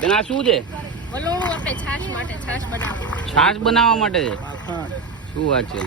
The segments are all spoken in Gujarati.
બેન આ શું છે? વલોણું આપણે છાશ માટે છાશ બનાવવા. છાશ બનાવવા માટે છે? શું વાત છે?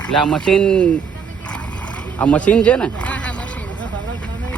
એટલે આ મશીન આ મશીન છે ને? હા હા મશીન.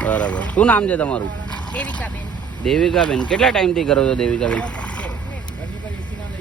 બરાબર. શું નામ છે તમારું? દેવિકાબેન. દેવિકાબેન. કેટલા ટાઈમથી કરો છો દેવિકાબેન?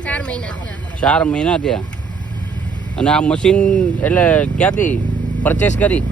ચાર મહિના થયા. ચાર મહિના થયા. અને આ મશીન એટલે ક્યાંથી પરચેસ કરી?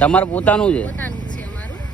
તમારું પોતાનું છે?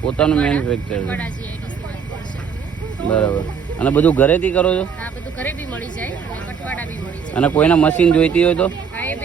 પોતાનું છે મેન્યુફેક્ચર છે. બરાબર. અને બધું ઘરેથી કરો છો? હા બધું ઘરે બી મળી જાય. અને કટવાડા બી મળી જાય. અને કોઈના મશીન જોઈતી હોય તો?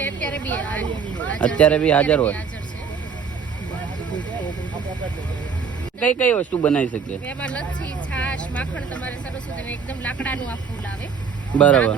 અત્યારે બી હાજર અત્યારે બી હાજર હોય. કઈ કઈ વસ્તુ બનાવી શકીએ? એમાં લચ્છી છાશ માખણ તમારે સરસ હોય એકદમ લાકડાનું આ ફૂલ આવે. બરાબર.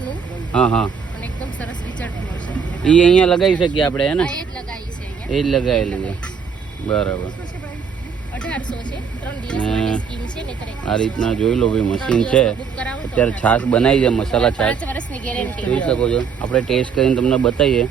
હા હા. અને એકદમ સરસ રિઝલ્ટ મળશે. એ અહીંયા લગાવી શકીએ આપણે હે ને? એ જ લગાવી છે એ જ લગાવેલી છે બરાબર. આ રીતના જોઈ લો ભાઈ મશીન છે. અત્યારે છાશ બનાવી છે મસાલા છાશ. જોઈ શકો છો. આપણે ટેસ્ટ કરીને તમને બતાવીએ.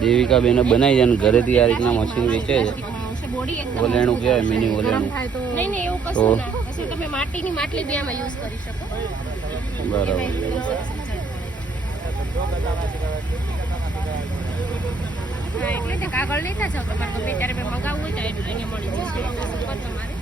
દેવિકા બેને બનાવી છે અને ઘરેથી આ રીતના મશીન વેચે છે. ઓલેણું કહેવાય મિની ઓલેણું તો નહીં એવું કશું ના. કશું તમે આમાં યુઝ કરી શકો કાગળ તમારે ગમે ત્યારે મેં મંગાવવું હોય તો એટલે અહીંયા મળી જશે. તમારે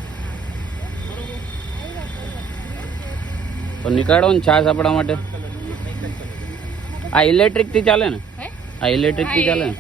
તો નીકાળો ને છાશ આપણા માટે. આ ઇલેક્ટ્રિકથી ચાલે ને? આ ઇલેક્ટ્રિકથી ચાલે ને?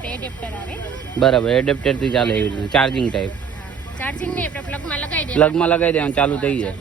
બરાબર એડેપ્ટરથી ચાલે એવી રીતે ચાર્જિંગ ટાઈપ ચાર્જિંગ નહીં આપણે પ્લગમાં લગાવી દે પ્લગમાં લગાવી દેવાનું ચાલુ થઈ જાય.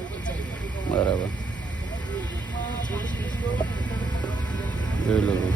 બરાબર.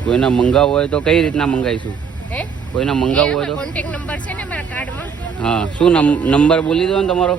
કોઈને મંગાવવું હોય તો કઈ રીતના મંગાવીશું? હે? કોઈને મંગાવવું હોય તો? કોન્ટેક્ટ નંબર છે ને મારા કાર્ડમાં. હા શું નંબર બોલી દો ને તમારો.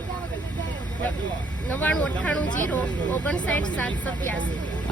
નવ્વાણું અઠ્ઠાણું જીરો ઓગણસાઠ સાત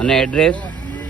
અને એડ્રેસ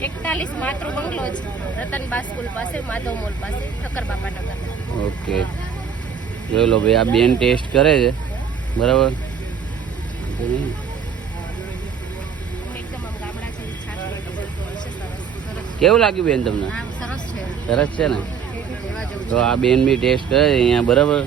એકતાલીસ માત્ર બંગલો જ રતનબા સ્કૂલ પાસે માધવ મોલ પાસે ઠક્કર બાપા નગર. ઓકે. જોઈ લો ભાઈ આ બેન ટેસ્ટ કરે છે. બરાબર? કેવું લાગ્યું બેન તમને? સરસ છે ને? તો આ બેન બી ટેસ્ટ કરે અહીંયા બરાબર.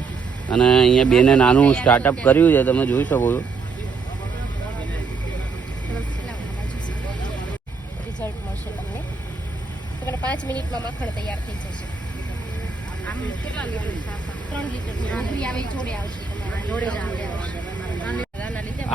અને અહીંયા બેને નાનું સ્ટાર્ટઅપ કર્યું છે તમે જોઈ શકો છો. રિઝલ્ટ મળશે તમને. તમને પાંચ મિનિટમાં માખણ તૈયાર થઈ જશે. તમારે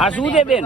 આ શું છે બેન?